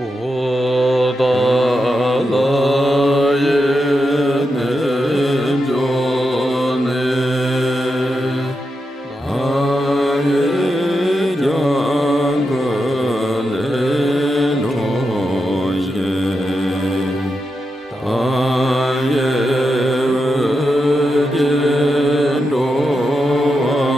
Ro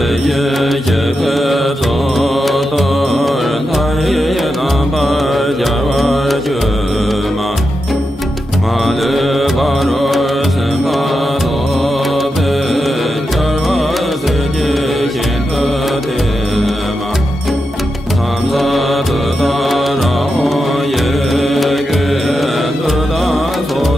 ye ye ye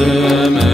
yardım.